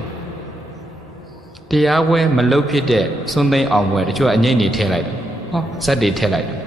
တရားပွဲမလုတ်ဖြစ်တဲ့စွန်းသိမ်းအောင်ပွဲတချို့ကအငိမ့်နေထည့်လိုက်တယ်ဟောဇက်တွေထည့်လိုက်တယ်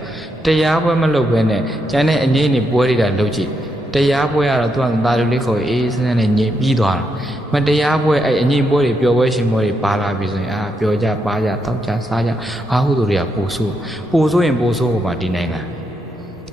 တရားပွဲမလုတ်ဘဲနဲ့ကျန်တဲ့အငိမ့်နေပွဲတွေကလုတ်ကြည့်တရားပွဲကတော့သူကသာလူလေးခေါ်အေးစစနဲ့ညင်ပြီးသွားတာမတရားပွဲအဲ့အငိမ့်ပွဲတွေပျော်ပွဲရှင်ပွဲတွေပါလာပြီဆိုရင်အာပျော်ကြပါကြတောက်ကြစားကြအာဟုသူတွေကပို့ဆိုးပို့ဆိုးရင်ပို့ဆိုးဟိုမှာဒီနိုင်ငံ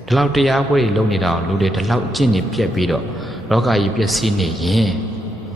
ဒီလောက်တရားပွဲတွေလုပ်နေတာလူတွေဒီလောက်အကျင့်နေပြက်ပြီးတော့လောကကြီးပျက်စီးနေရင်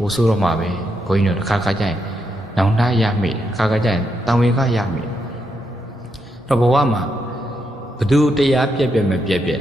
ဘိုးဆိုးတော့မှာပဲဘုန်းကြီးတို့တစ်ခါခါကျရင်နောင်တရမိတယ်တစ်ခါခါကျရင်တံဝေကရမိတယ်တော့ဘဝမှာဘသူတရားပြက်ပြက်မပြက်ပြက်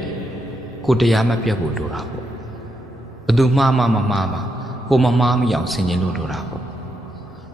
ကိုတရားမပြက်ဖို့လိုတာပေါ့ဘသူမှားမှမမှားမှာကိုမမှားမိအောင်ဆင်ခြင်လို့လိုတာပေါ့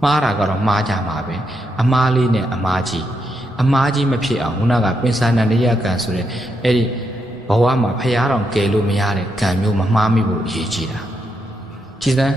မှားတာကတော့မှားကြမှာပဲအမားလေးနဲ့အမားကြီးအမားကြီးမဖြစ်အောင်ခုနကပင်စန္ဒန္တရကံဆိုတဲ့အဲ့ဒီဘဝမှာဖရားတော်ကယ်လို့မရတဲ့ကံမျိုးမမှားမိဖို့အရေးကြီးတာကြည်စမ်း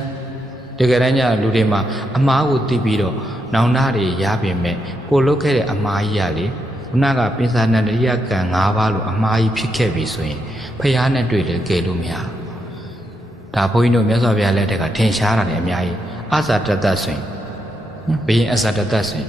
တကယ်တမ်းကျလူတွေမှာအမားကိုသိပြီးတော့နောင်တတွေရပြင်မဲ့ကိုလုတ်ခဲ့တဲ့အမားကြီးရလေခုနကပင်စာနန္ဒရိယကံ၅ပါးလို့အမားကြီးဖြစ်ခဲ့ပြီဆိုရင်ဖះနဲ့တွေ့လေကယ်လို့မရဘူးဒါဘုန်းကြီးတို့မြတ်စွာဘုရားလက်ထက်ကထင်ရှားတာလည်းအများကြီးအစာတတဆိုရင်ဘယင်အစာတတဆိုရင်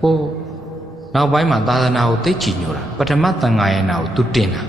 ဟိုနောက်ပိုင်းမှာသာသနာကိုသိကြည်ညိုတာပထမသံဃာယနာကိုသူတင်တာ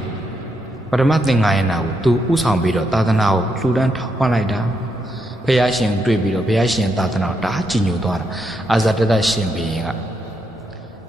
ပထမသင်္ဃာယနာကိုသူဥဆောင်ပြီးတော့သာသနာကိုလှူဒန်းထောက်ပံ့လိုက်တာ ဖះရှင်တွေ့ပြီးတော့ဖះရှင်သာသနာကိုတအားကြည်ညိုသွားတာအာဇာတတရှင်ဘုရင်က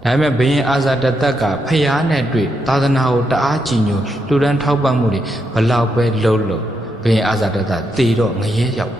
ဒါပေမဲ့ဘုရင်အာဇာတတကဖះနဲ့တွေ့သာသနာကိုတအားကြည်ညိုလူတန်းထောက်ပံ့မှုတွေဘလောက်ပဲလုံးလို့ဘုရင်အာဇာတတသေတော့ငရဲရောက်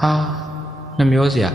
ဟာနှမျောစရာ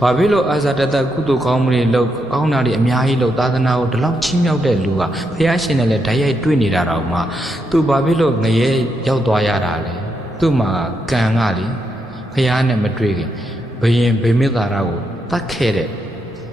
ဘာဖြစ်လို့အာဇာတတကုသိုလ်ကောင်းမှုတွေလုပ်ကောင်းတာတွေအများကြီးလုပ်သာသနာကိုဒီလောက်ချီးမြှောက်တဲ့လူကဖះရှင်နဲ့လည်းဓာတ်ရိုက်တွေ့နေတာတော့မှသူဘာဖြစ်လို့ငရဲရောက်သွားရတာလဲသူ့မှာကံကလေ ဖះနဲ့မတွေ့ခင်ဘယင်ဗိမိသာရကိုတတ်ခဲ့တဲ့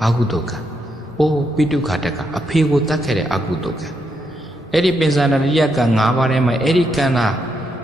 အကုသိုလ်ကံ။အိုးပိတုခတကအဖေကိုတတ်ခဲ့တဲ့အကုသိုလ်ကံ။အဲ့ဒီပင်စန္ဒရိယကံ၅ပါးထဲမှာအဲ့ဒီကံနာ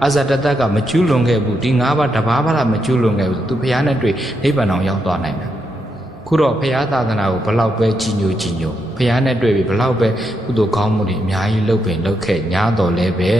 အဇတတကမကျူးလွန်ခဲ့ဘူးဒီ၅ပါးတဘာဘာမကျူးလွန်ခဲ့ဘူးသူဖះနဲ့တွေ့နိဗ္ဗာန်အောင်ရောက်သွားနိုင်တယ်။ခုတော့ဖះသာသနာကိုဘလောက်ပဲကြီးညိုကြီးညို ဖះနဲ့တွေ့ပြီဘလောက်ပဲကုသိုလ်ကောင်းမှုတွေအများကြီးလုပ်ပင်လုပ်ခဲ့ညာတော်လဲပဲ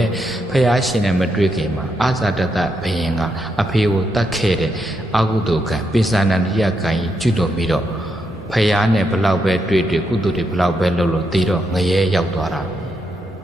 ဖះရှင်နဲ့မတွေ့ခင်မှာအာဇတတဘယင်ကအဖေကိုတတ်ခဲ့တဲ့အကုသိုလ်ကံပိဿာနန္ဒရိယကံကြီးကျွတ်တော်ပြီးတော့ဖះနဲ့ဘလောက်ပဲတွေ့တွေ့ကုသိုလ်တွေဘလောက်ပဲလုပ်လို့တည်တော့ငရဲရောက်သွားတာ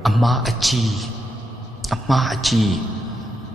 အမားအကြီးအမားအကြီး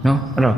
နော်အဲ့တော့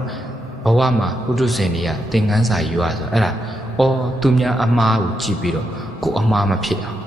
ဘဝမှာပုထုဇဉ်တွေကသင်္ကန်းစာယူရဆိုအဲ့ဒါအော်သူများအမားကိုကြည့်ပြီးတော့ကိုယ်အမားမဖြစ်အောင်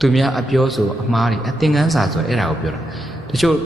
သူများအပြောဆိုအမားတွေအသင်္ကန်းစာဆိုအဲ့ဒါကိုပြောတာတချို့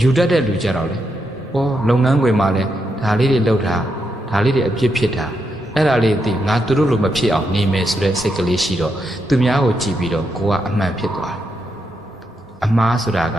ယူတတ်တဲ့လူကြတော့လေဩလုပ်ငန်းခွင်မှာလဲဒါလေးတွေလုပ်တာဒါလေးတွေအပြစ်ဖြစ်တာအဲ့ဒါလေးသိငါသူတို့လိုမဖြစ်အောင်နေမယ်ဆိုတဲ့စိတ်ကလေးရှိတော့သူများကိုကြည့်ပြီးတော့ကိုကအမှန်ဖြစ်သွားတယ်အမားဆိုတာက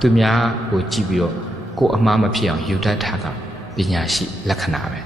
သူများကိုကြည့်ပြီးတော့ကိုယ်အမားမဖြစ်အောင်ယူတတ်တာကပညာရှိလက္ခဏာပဲ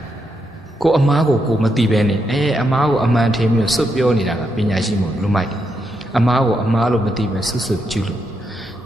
ကိုယ်အမားကိုကိုယ်မသိဘဲနဲ့အဲအမားကိုအမှန်ထင်ပြီးတော့စွတ်ပြောနေတာကပညာရှိမို့လူမိုက်တယ် အမားကိုအမားလို့မသိပဲစွတ်စွတ်ကျူးလို့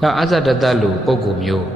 နောက်အဇတတလို့ပုံကိုမျိုး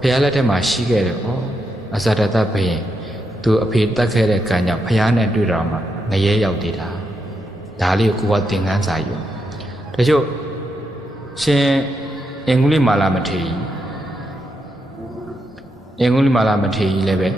ဘုရားလက်ထက်မှာရှိခဲ့တယ်ဩအဇတတဘယင်သူအဖေတတ်ခဲ့တဲ့ကံကြောင့်ဘုရားနဲ့တွေ့တော့မှငရဲရောက်သေးတာဒါလေးကိုကိုကသင်ခန်းစာယူတချို့ရှင်အင်္ဂုလိမာလာမထေရအင်္ဂုလိမာလာမထေရလည်းပဲ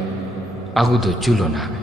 အကုသို့ကျူးလွန်တာပဲ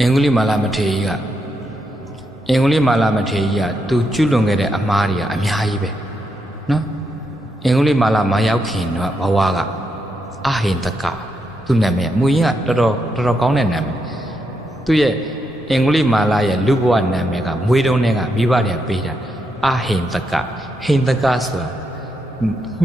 အင်္ဂုလိမာလာမထေရက အင်္ဂုလိမာလာမထေရကသူကျူးလွန်ခဲ့တဲ့အမားတွေကအများကြီးပဲနော်အင်္ဂုလိမာလာမရောက်ခင်တော့ဘဝကအဟိန္တကသူ့နာမည်အမူရင်းကတော်တော်တော်တော်ကောင်းတဲ့နာမည်သူ့ရဲ့အင်္ဂုလိမာလာရဲ့လူဘဝနာမည်ကမွေးတုံးတဲ့ကမိဘတွေကပေးတာအဟိန္တကဟိန္တကဆိုတာ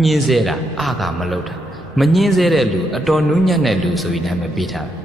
ညင်းစေတာအကမလုပ်တာမညင်းစေတဲ့လူအတော်နူးညံ့တဲ့လူဆိုပြီးနာမည်ပေးထားတယ်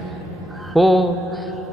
ဟိုး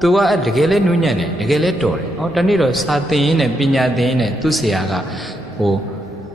သူကအဲ့တကယ်လဲနူးညံ့တယ်တကယ်လဲတော်တယ်ဟောတနေ့တော့စာသင်ရင်းနဲ့ပညာသင်ရင်းနဲ့သူ့ဆရာကဟို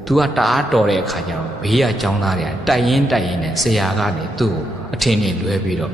သူကတအားတော်တဲ့အခါကျတော့ဘေးကចောင်းသားတွေကတိုက်ရင်တိုက်ရင်နဲ့ဆရာကနေသူ့ကိုအထင်နဲ့လွဲပြီးတော့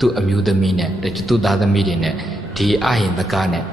သူ့အမျိုးသမီးနဲ့သူ့သားသမီးတွေနဲ့ဒီအဟိန္တကနဲ့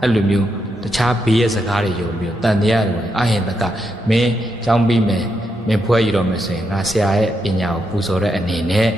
အဲ့လိုမျိုးတခြားဘေးရဲ့စကားတွေယုံပြီးတော့တန်တရားတွေအဟိန္တကမင်းចောင်းပြီးမယ်မင်းဖွဲရတော့မယ်ဆိုရင်ငါဆရာရဲ့ပညာကိုပူဇော်တဲ့အနေနဲ့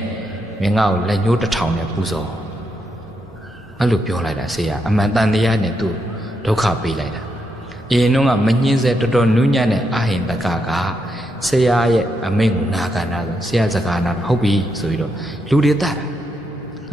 မင်းငါ့ကိုလက်ညှိုးတစ်ထောင်နဲ့ပူဇော် အဲ့လိုပြောလိုက်တာဆရာအမှန်တန်တရားနဲ့သူ့ဒုက္ခပေးလိုက်တာအရင်တော့ကမညှင်းစေတော်တော်နူးညံ့တဲ့အဟိန္တကကဆရာရဲ့အမိန့်ကိုနာခံတာဆိုဆရာစကားနာဟုတ်ပြီဆိုပြီးတော့လူတွေတတ်တာ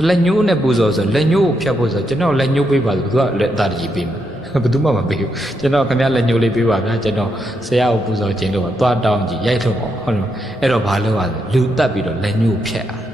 လက်ညှိုးနဲ့ပူဇော်ဆိုလက်ညှိုးကိုဖြတ်ဖို့ဆိုကျွန်တော်လက်ညှိုးပေးပါဆိုသူကလက်သားကြီးပေးမှာဘယ်သူမှမပေးဘူးကျွန်တော်ခင်ဗျားလက်ညှိုးလေးပေးပါဗျာကျွန်တော်ဆရာကိုပူဇော်ခြင်းလို့သွားတောင်းကြည့်ရိုက်ထုတ်အောင်ဟုတ်လားအဲ့တော့ဘာလုပ်ရလဲလူတက်ပြီးတော့လက်ညှိုးဖြတ်အောင်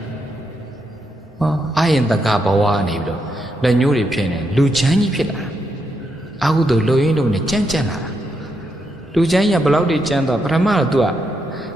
ဟောအာယင်တကဘဝနေပြီးတော့ လက်ညှိုးတွေဖြစ်နေလူချမ်းကြီးဖြစ်လာတာအာဟုတို့လုံရင်းလုံနဲ့ကြမ်းကြမ်းလာတာလူချမ်းကြီးကဘလောက်တွေကြမ်းသွားပထမတော့သူက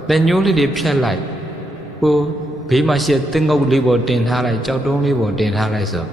လက်ညှိုးလေးတွေဖြတ်လိုက်ဟိုဘေးမှာရှိတဲ့တင်းငုပ်လေးပေါ်တင်ထားလိုက်ကြောက်တုံးလေးပေါ်တင်ထားလိုက်ဆို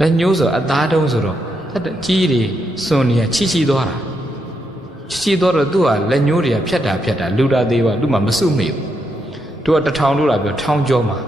လက်ညှိုးဆိုအသားတုံးဆိုတော့တက်ကြီးတွေစွန်နေရချီချီသွားတာချီချီသွားတော့သူ့ဟာလက်ညှိုးတွေကဖြတ်တာဖြတ်တာလူတာသေးပါလူမှမစုမေဘူးသူကတထောင်လို့လာပြောထောင်ကျော်မှာ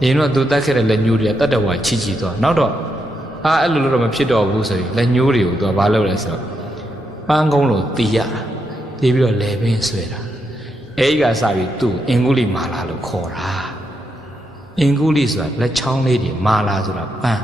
အရင်တော့သူတက်ခဲ့တဲ့လက်ညှိုးတွေကတတ်တော်ဝါချီချီသွားနောက်တော့ အာအဲ့လိုလို့တော့မဖြစ်တော့ဘူးဆိုရင်လက်ညှိုးတွေကိုသူကဘာလုပ်လဲဆိုတော့ပန်းကုန်းလို့တီးရတာတီးပြီးတော့လဲပင်းဆွဲတာအဲဒီကစပြီးသူ့အင်္ဂုလိမာလာလို့ခေါ်တာအင်္ဂုလိဆိုတာလက်ချောင်းလေးတွေမာလာဆိုတာပန်း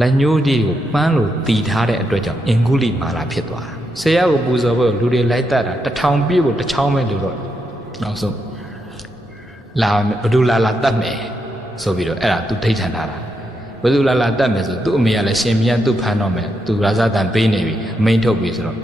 လက်ညှိုးဒီကိုပန်းလို့တီထားတဲ့အတွက်ကြောင့်အင်္ဂုလိမာလာဖြစ်သွားတာဆရာကိုပူဇော်ဖို့လူတွေလိုက်တတ်တာတထောင်ပြည့်ဖို့တစ်ချောင်းပဲလူတော့နောက်ဆုံးလာဘဒူလာလာတတ်မယ်ဆိုပြီးတော့အဲ့ဒါသူထိတ်ထန်ထားတာ ဘဒူလာလာတတ်မယ်ဆိုသူ့အမေကလည်းရှင်မြန်သူ့ဖမ်းတော့မယ်သူရာဇသံပေးနေပြီအမိန်ထုတ်ပြီဆိုတော့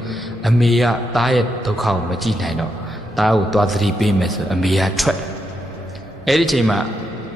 အမေကသားရဲ့ဒုက္ခကိုမကြည့်နိုင်တော့သားကိုသွားသတိပေးမယ်ဆိုအမေကထွက်အဲ့ဒီချိန်မှာ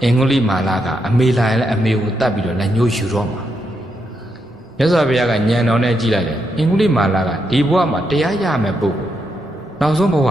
အင်္ဂုလိမာလာကအမေလာရင်လည်းအမေကိုတတ်ပြီးတော့လက်ညှိုးယူတော့မှာမြတ်စွာဘုရားကညံတော်နဲ့ကြည်လိုက်တယ်အင်္ဂုလိမာလာကဒီဘဝမှာတရားရမယ်ပုဂ္ဂိုလ်နောက်ဆုံးဘဝ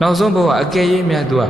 နောက်ဆုံးဘဝအကယ်၍များသူက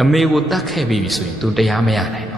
အမေကိုတတ်ခဲ့ပြီဆိုရင်သူတရားမရနိုင်တော့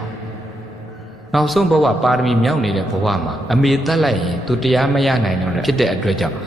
နောက်ဆုံးဘဝပါရမီမြောက်နေတဲ့ဘဝမှာအမေတတ်လိုက်ရင်သူတရားမရနိုင်တော့ဖြစ်တဲ့အတွက်ကြောင့်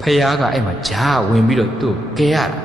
ဖះကအဲ့မှာဂျားဝင်ပြီးတော့သူ့ကိုကဲရတာ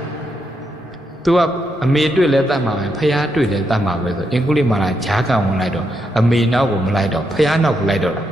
သူကအမေတွေ့လဲတတ်မှာပဲဖះတွေ့လဲတတ်မှာပဲဆိုအင်္ဂုလိမာလာဂျားကံဝင်လိုက်တော့အမေနောက်ကိုမလိုက်တော့ဖះနောက်ကိုလိုက်တော့တာ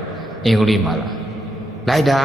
အင်္ဂုလိမာလာလိုက်တာ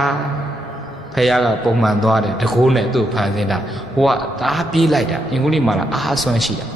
ဖះကပုံမှန်သွားတယ်တကိုးနဲ့သူ့ဖန်ဆင်းတာဟိုကတအားပြေးလိုက်တာအင်္ဂုလိမာလာအားဆွမ်းရှိတာ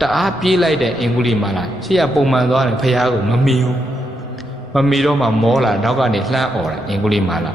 တအားပြေးလိုက်တဲ့အင်္ဂုလိမာလာရှေ့ကပုံမှန်သွားတယ်ဖះကိုမမီဘူးမမီတော့မှမောလာနောက်ကနေလှမ်းអော်တာအင်္ဂုလိမာလာ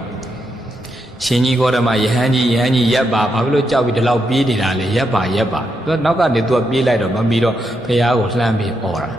ရှင်ကြီးကောဓမယဟန်ကြီးယဟန်ကြီးရက်ပါဘာဖြစ်လို့ကြောက်ပြီးဒီလောက်ပြေးနေတာလဲရက်ပါရက်ပါသူကနောက်ကနေသူကပြေးလိုက်တော့မမီတော့ဖះကိုလှမ်းပြီးអော်တာ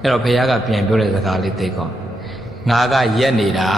အဲ့တော့ဖះကပြန်ပြောတဲ့စကားလေးသိကောင်းငါကရက်နေတာ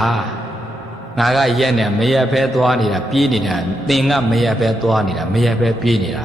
ငါကရက်နေမရက်ဖဲသွားနေတာပြေးနေတာသင်ကမရက်ဖဲသွားနေတာမရက်ဖဲပြေးနေတာ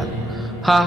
ဟာ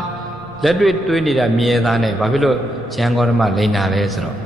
လက်တွေ့တွေးနေတာမြဲသားနဲ့ဘာဖြစ်လို့ရန်ကောဓမလိန်နာလဲဆိုတော့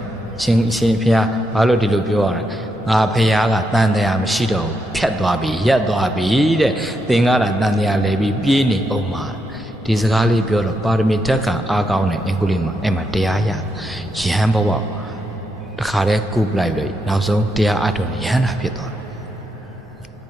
ရှင်ရှင်ဖះဘာလို့ဒီလိုပြောရလဲငါဖះကတန်တရားမရှိတော့ဘူးဖြတ်သွားပြီရက်သွားပြီတဲ့သင်ကတာတန်တရားလဲပြီးပြေးနေအောင်ပါဒီစကားလေးပြောတော့ပါရမီတက်ကအားကောင်းတဲ့အင်္ဂုလိမှာအဲ့မှာတရားရရဟန်းဘဝတခါတည်းကူပလိုက်ပြီနောက်ဆုံးတရားအထုံရဟန္တာဖြစ်သွားတယ်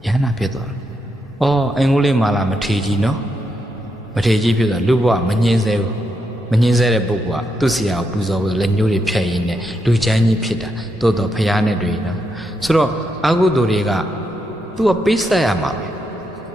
ရဟန္တာဖြစ်သွားတယ်အော်အင်္ဂုလိမာလာမထေကြီးနော် မထေကြီးဖြစ်သွားလူဘဝမငင်းဆဲဘူးမငင်းဆဲတဲ့ပုဂ္ဂိုလ်ကသူ့ဆရာကိုပူဇော်ဖို့လက်ညှိုးတွေဖြတ်ရင်းနဲ့လူချမ်းကြီးဖြစ်တာတိုးတော့ဖရားနဲ့တွေ့နော်ဆိုတော့အာဟုသူတွေကသူကပေးဆက်ရမှာပဲ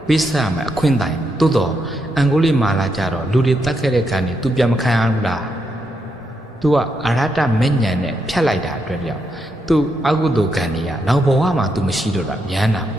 ပေးဆက်ရမှာအခွင့်တိုင်တိုးတော့အန်ဂိုလိမာလာကြတော့လူတွေတတ်ခဲ့တဲ့ခံနေသူပြန်မခံရဘူးလားသူကအရဟတမဉ္ဇဉ်နဲ့ဖြတ်လိုက်တာအတွက်ကြောင့်သူအာဟုတုကံနေရနောက်ဘဝမှာသူမရှိတော့တာဉာဏ်နာပေါ့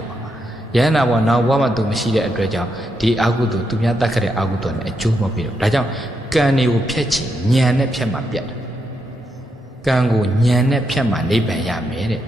ယန္နာဘဝနောက်ဘဝမှာသူမရှိတဲ့အတွက်ကြောင့်ဒီအာဟုတုသူများတတ်ခဲ့တဲ့အာဟုတုနဲ့အကျိုးမပေးတော့ဒါကြောင့်ကံတွေကိုဖျက်ချင်ဉာဏ်နဲ့ဖျက်မှပြတ်တယ်ကံကိုဉာဏ်နဲ့ဖျက်မှနိဗ္ဗာန်ရမယ်တဲ့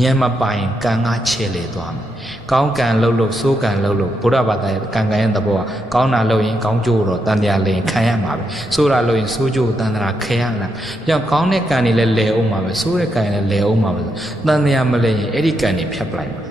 ဉာဏ်မပိုင်ကံကချဲလေသွားမယ်ကောင်းကံလှုပ်လို့ဆိုးကံလှုပ်လို့ဘုရားဘာသာရဲ့ကံကံရဲ့သဘောကကောင်းတာလှုပ်ရင်ကောင်းကျိုးတော့တန်တရားလင်ခံရမှာပဲဆိုးတာလှုပ်ရင်ဆိုးကျိုးတန်တရားခဲရမှာကြောင့်ကောင်းတဲ့ကံတွေလည်းလဲအောင်မှာပဲဆိုးတဲ့ကံတွေလည်းလဲအောင်မှာပဲတန်တရားမလဲရင်အဲ့ဒီကံတွေဖြတ်ပလိုက်မှာ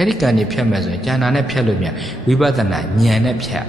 အဲ့ဒီကံတွေဖြတ်မယ်ဆိုရင်ဉာဏ်နဲ့ဖြတ်လို့မြန်ဝိပဿနာဉာဏ်နဲ့ဖြတ်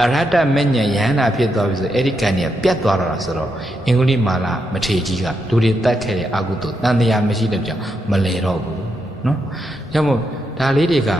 အရဟတမဉ္ဇဉ်ယန္တာဖြစ်သွားပြီဆိုအဲ့ဒီကံတွေကပြတ်သွားတော့တာဆိုတော့အင်္ဂုလိမာလာမထေကြီးကလူတွေတတ်ခဲ့တဲ့အကုသိုလ်တန်တရားမရှိတဲ့ကြောင့်မလဲတော့ဘူးနော်။ကြောင့်မို့ဒါလေးတွေက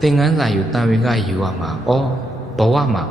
သင်္ကန်းစာယူတန်ဝေကယူရမှာ။ဩဘဝမှာ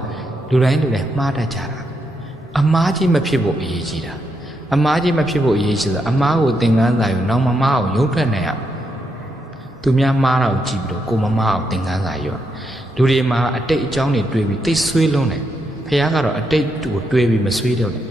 လူတိုင်းလူတိုင်းမှားတတ်ကြတာ။အမားကြီးမဖြစ်ဖို့အရေးကြီးတာ။အမားကြီးမဖြစ်ဖို့အရေးကြီးတာအမားကိုသင်္ကန်းစာယူနောက်မမားအောင်ရုပ်ထွက်နိုင်ရ။ သူများမှားတာကိုကြည့်ပြီးတော့ကိုမမားအောင်သင်္ကန်းစာယူရ။လူတွေမှာအတိတ်အကြောင်းတွေတွေးပြီးတိတ်ဆွေးလုံးတယ်ဖះကတော့အတိတ်ကိုတွေးပြီးမဆွေးတော့ဘူး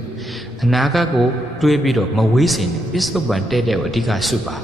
အနာဂတ်ကိုတွေးပြီးတော့မဝေးစင်တယ်ပစ္စုပန်တဲ့တဲ့ကိုအဓိကရှုပါ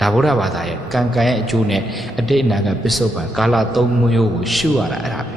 ဒါဗုဒ္ဓဘာသာရဲ့ကံကံရဲ့အကျိုးနဲ့အတိတ်အနာဂတ်ပစ္စုပန်ကာလသုံးမျိုးကိုရှုရတာအဲ့ဒါပဲ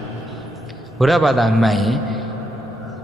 ဗုဒ္ဓဘာသာမှန်ရင်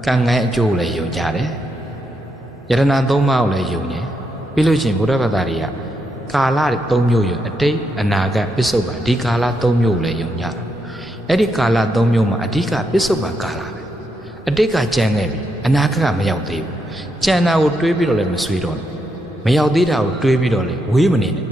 ကံကံရဲ့အကျိုးကိုလည်းယုံကြတယ်ယတနာသုံးပါးကိုလည်းယုံတယ်ပြီးလို့ရှိရင်ဗုဒ္ဓဘာသာတွေက ကာလသုံးမျိုးယုံအတိတ်အနာဂတ်ပစ္စုပန်ဒီကာလသုံးမျိုးကိုလည်းယုံကြတယ်အဲ့ဒီကာလ၃မျိုးမှာအဓိကပစ္စုပန်ကာလပဲအတိတ်ကကြံခဲ့ပြီအနာဂတ်ကမရောက်သေးဘူးကြံတာကိုတွေးပြီးတော့လည်းမဆွေးတော့ဘူးမရောက်သေးတာကိုတွေးပြီးတော့လည်းဝေးမနေနဲ့တ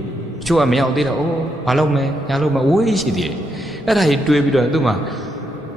ချို့ကမရောက်သေးတာအိုးဘာလုပ်မလဲညာလုပ်မဝေးရှိသေးတယ်အဲ့ဒါကြီးတွေးပြီးတော့သူ့မှာ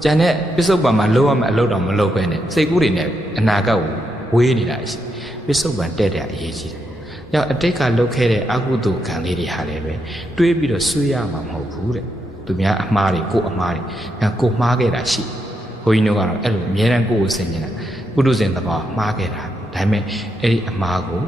ကြံတဲ့ပစ္စုပန်မှာလုံးဝမအလုပ်တော့မလုပ်ပဲနဲ့စိတ်ကူးတွေနဲ့အနာဂတ်ကိုဝေးနေတာရှိပစ္စုပန်တဲ့တဲ့အရေးကြီးတယ်။ ရောက်အတိတ်ကလုပ်ခဲ့တဲ့အကုသိုလ်ကံလေးတွေဟာလည်းပဲတွေးပြီးတော့ဆွေးရမှာမဟုတ်ဘူးတဲ့။သူများအမှားတွေကိုအမှားတွေငါကိုမှားခဲ့တာရှိဘုန်းကြီးတို့ကတော့အဲ့လိုအမြဲတမ်းကိုယ်ကိုဆင်ញင်တာပုထုဇဉ်သဘောမှားခဲ့တာဒါပေမဲ့အဲ့ဒီအမှားကို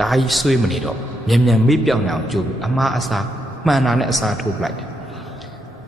ဒါကြီးဆွေးမနေတော့မြန်မြန်မေ့ပြောင်းနေအောင်ကြိုးပြီးအမှားအစားမှန်တာနဲ့အစားထိုးပလိုက်တယ်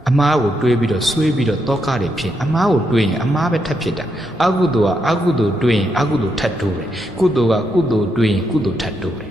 အမားကိုတွေးပြီးတော့ဆွေးပြီးတော့တောကတွေဖြစ်အမားကိုတွေးရင်အမားပဲထပ်ဖြစ်တာအကုသိုလ်ကအကုသိုလ်တွေးရင်အကုသိုလ်ထပ်တိုးတယ်ကုသိုလ်ကကုသိုလ်တွေးရင်ကုသိုလ်ထပ်တိုးတယ်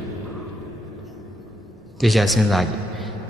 တရားစဉ်းစားကြည့်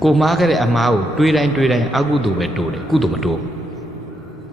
ကိုမားခဲ့တဲ့အမားကိုတွေးတိုင်းတွေးတိုင်းအကုသိုလ်ပဲတိုးတယ်ကုသိုလ်မတိုးဘူး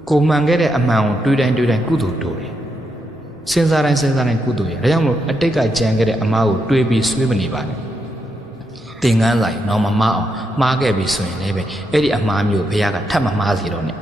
ကိုမှန်ခဲ့တဲ့အမှန်ကိုတွေးတိုင်းတွေးတိုင်းကုသိုလ်တိုးတယ်စဉ်းစားတိုင်းစဉ်းစားတိုင်းကုသိုလ်ရဒါကြောင့်မလို့အတိတ်ကကြံခဲ့တဲ့အမားကိုတွေးပြီးဆွေးမနေပါနဲ့ သင်္ကန်းဆိုင်တော့မမအောင်မှားခဲ့ပြီဆိုရင်လည်းပဲအဲ့ဒီအမှားမျိုးဘုရားကထပ်မမှားစေတော့နဲ့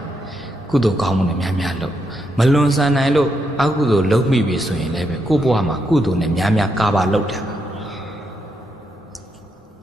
ကုသိုလ်ကောင်းမှုနဲ့များများလုပ်မလွန်ဆန်နိုင်လို့အကုသိုလ်လုပ်မိပြီဆိုရင်လည်းပဲကိုယ့်ဘဝမှာကုသိုလ်နဲ့များများကာပါလုပ်တာ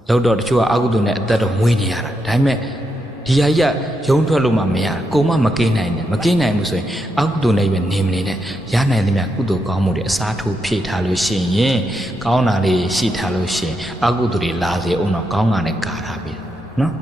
လုပ်တော့တချို့ကအကုသိုလ်နဲ့အသက်တော့မွေးနေရတာဒါပေမဲ့ ဒီဟာကြီးကရုံထွက်လို့မှမရတာကိုမမကိန်းနိုင်နဲ့မကိန်းနိုင်ဘူးဆိုရင်အကုသိုလ်နဲ့ပဲနေမနေနဲ့ရနိုင်သမျှကုသိုလ်ကောင်းမှုတွေအစားထိုးဖြည့်ထားလို့ရှိရင်ကောင်းတာလေးရှိထားလို့ရှိရင်အကုသိုလ်တွေလာစေအောင်တော့ကောင်းတာနဲ့ကာထားပြီနော်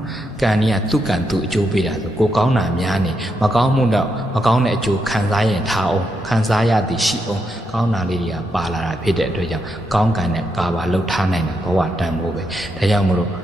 ကံကြီးကသူ့ကံသူ့အကျိုးပေးတာဆိုကိုကောင်းတာများနေမကောင်းမှုတော့မကောင်းတဲ့အကျိုးခံစားရင်ထားအောင်ခံစားရသည်ရှိအောင်ကောင်းတာလေးတွေကပါလာတာဖြစ်တဲ့အတွက်ကြောင့်ကောင်းကံနဲ့ကာပါလှုပ်ထားနိုင်တဲ့ဘဝတန်ဖို့ပဲဒါကြောင့်မလို့ဒီ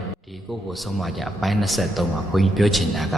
ကိုယ့်ကိုဆုံးမကြအပိုင်း23မှာဘုန်းကြီးပြောချင်တာက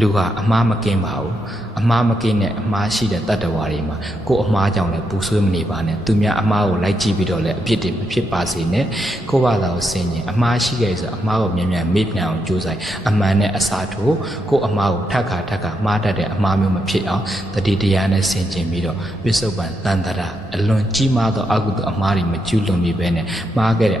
လူဟာအမားမကင်းပါဘူးအမားမကင်းတဲ့အမားရှိတဲ့တတ္တဝါတွေမှာကိုယ်အမားကြောင့်လည်းပူဆွေးမနေပါနဲ့သူများအမားကိုလိုက်ကြည့်ပြီးတော့လည်းအပြစ်တွေမဖြစ်ပါစေနဲ့ကိုယ့်ဘာသာကိုဆင်ញင်အမားရှိခဲ့ဆိုအမားကိုမြန်မြန်မေ့ပြန်အောင်ကြိုးစားအမှန်နဲ့အစားထိုးကိုယ့်အမားကိုထက်ခါထက်ခါမှားတတ်တဲ့အမားမျိုးမဖြစ်အောင်တတိတရားနဲ့ဆင်ခြင်ပြီးတော့ပစ္စုပန်တန်တရာအလွန်ကြီးမားသောအကုသိုလ်အမားတွေမကျူးလွန်မိပဲနဲ့မှားခဲ့တဲ့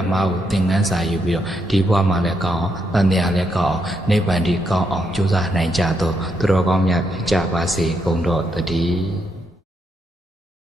အမားကိုသင်ခန်းစာယူပြီးတော့ဒီဘဝမှာလည်းကောင်းအောင်တန်တရားလည်းကောင်းအောင်နိဗ္ဗာန်ဒီကောင်းအောင်ကြိုးစားနိုင်ကြသောသူတော်ကောင်းများကြပါစေကုန်တော့တည်း